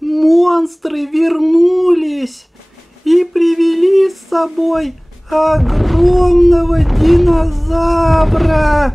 монстры вернулись и привели с собой огромного динозавра.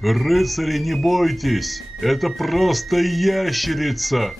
Рыцари, не бойтесь, это просто ящерица.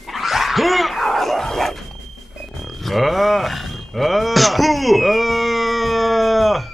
А! А! А!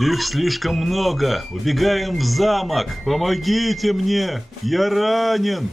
Их слишком много. Убегаем в замок. Помогите мне. Я ранен.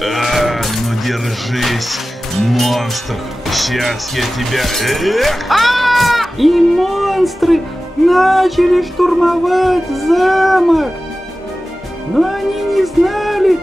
А, ну держись, монстр. Сейчас я тебя... Эх! И монстры начали штурмовать замок. Но они не знали,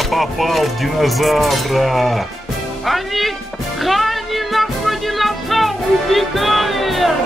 Я попал в динозавра! Они ранены на динозавр убегаем!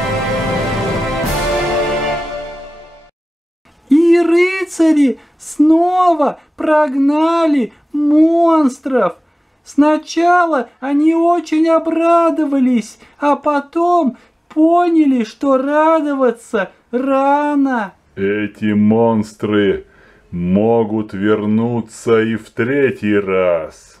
И рыцари снова прогнали монстров. Сначала они очень обрадовались, а потом поняли, что радоваться рано. Эти монстры могут вернуться и в третий раз.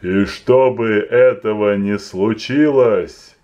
И чтобы этого не случилось,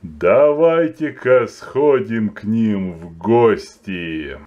давайте-ка сходим к ним в гости.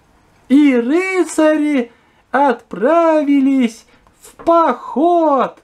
И рыцари отправились в поход.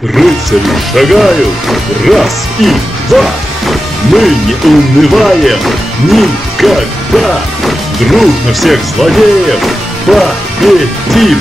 Рыцари шагают, раз и два. Мы не унываем никогда. Дружно всех злодеев победим.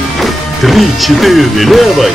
Три-четыре левой,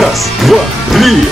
раз, два, три.